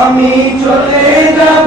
আমি চলে যাব,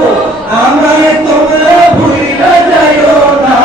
আমায় তোমরা ভুইলা যাইও না।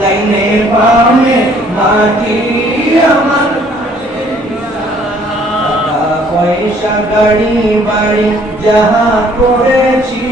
ডাইনে বামে মাটি আমার। পয়সা, গাড়ি, বাড়ি, যাহা করেছি,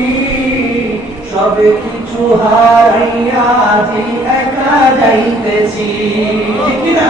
সবে কিছু হারাইয়া একা যাইতেছি। ঠিক না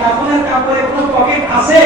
কাপড়ের কাপড়ে কোনো পকেট আছে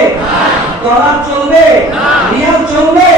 চলবে নিয়ম চলবে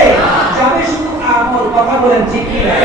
যাবে শুধু আমল কথা বলেন ঠিক কিনা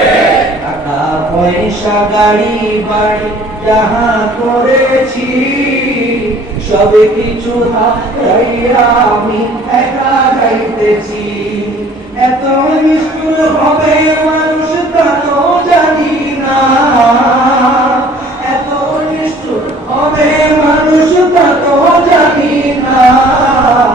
টাকা পয়সা গাড়ি বাড়ি যাহা করেছি সবে কিছু হাত আমি একা যাইতেছি।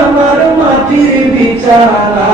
আমার মাটির বিছানা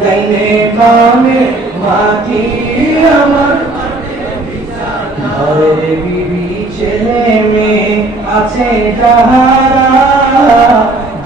ডাইনে বামে মাটি আমার ঘরের বিবি ছেলে মেয়ে আছে যাহারা,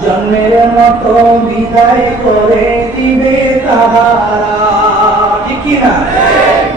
জন্মের মতো বিদায় করে দিবে তাহারা।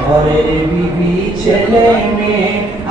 ঘরের বিবি ছেলে মেয়ে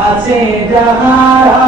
আছে যাহারা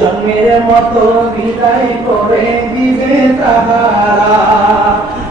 জন্মের মতো বিদায় করে দিবে তাহারা।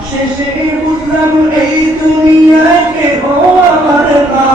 শেষে বুঝলাম এই দুনিয়াকে হো আমার না।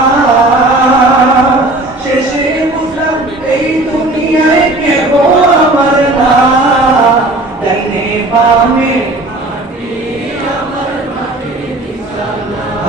শেষে বুঝলাম এই দুনিয়ায় কেহ আমার না।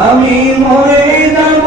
আমি মরে যাব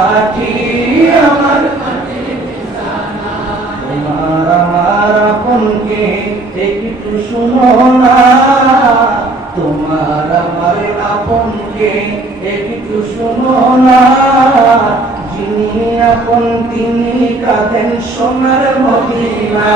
মাটি আমার তোমার আমার আপনকে একটু শুনো না। তোমার আমার আপনকে একটু শুনো না। যিনি আপন, তিনি কাঁদেন সোনার মদিনা।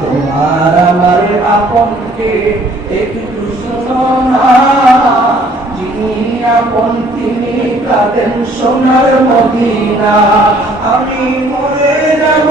তোমার আমার আপনকে একটু শুনো না। যিনি আপন, তিনি কাঁদেন সোনার মদিনা। আমি মরে যাব,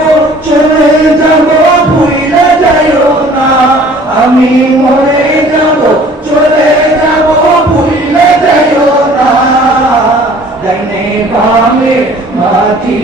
চলে যাব ভুইলা যাইও না। আমি মরে যাব, চলে যাব ভুইলা যাইও না। ডাইনে বামে মাটি,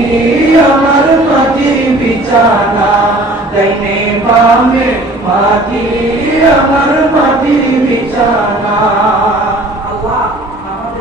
আমার মাটি বিছানা। ডাইনে বামে মাটি, আমার মাটি